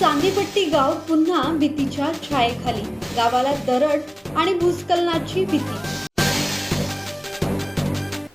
चांदीपट्टी गाव पुन्हा भीतीच्या छायेखाली. गावाला दरड आणि भूस्खलनाची भीती.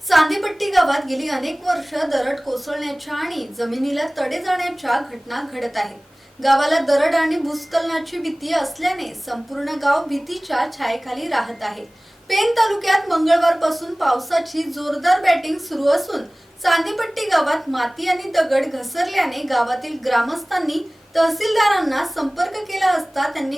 चांदीपट्टी गावात गेली अनेक वर्ष दरड कोसळण्याच्या आणि जमिनीला तडे जाण्याच्या घटना घडत आहेत. गावाला दरड आणि भूस्खलनाची भीती असल्याने संपूर्ण गाव भीतीच्या छायेखाली राहत आहे. पेन तालुक्यात मंगळवारपासून पावसाची जोरदार बॅटिंग सुरू असून चांदीपट्टी गावात माती आणि दगड घसरल्याने गावातील ग्रामस्थांनी तहसीलदारांना संपर्क केला असता त्यांनी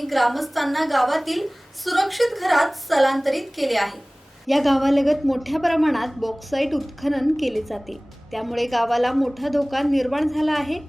ग्रामस्थांना गावातील सुरक्षित घरात स्थलांतरित केले आहे. या गावालगत मोठ्या प्रमाणात बॉक्साईट उत्खनन केले जाते. त्यामुळे गावाला मोठा धोका निर्माण झाला आहे.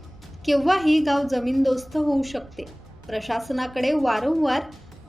केव्हाही गाव जमीनदोस्त होऊ शकते. प्रशासनाकडे वारंवार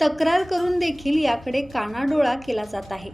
तक्रार करून देखील याकडे कानाडोळा केला जात आहे.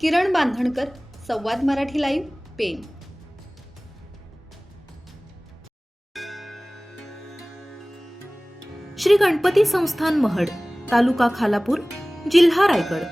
किरण बांधणकर संवाद मराठी लाईव्ह पेन श्री गणपती संस्थान महड तालुका खालापूर जिल्हा रायगड.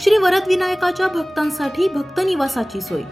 श्री वरद विनायकाच्या भक्तांसाठी भक्त निवासाची सोय.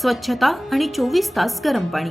स्वच्छता आणि चोवीस तास गरम पाणी.